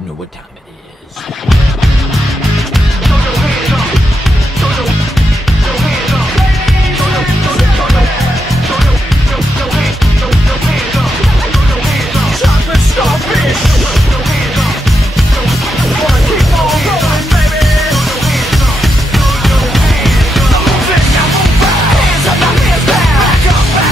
You know what time it is.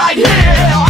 right here.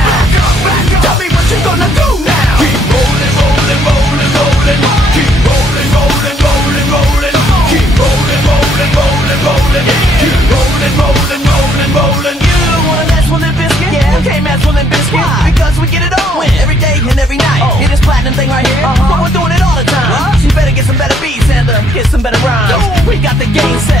platinum thing right here. Uh -huh. But we're doing it all the time. What? So better get some better beats and uh, get some better rhymes. Dude. We got the game set.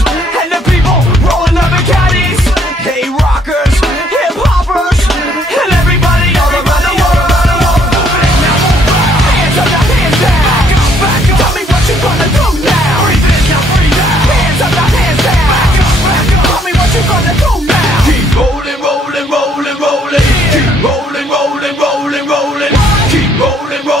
rolling, rolling, keep rolling, rolling.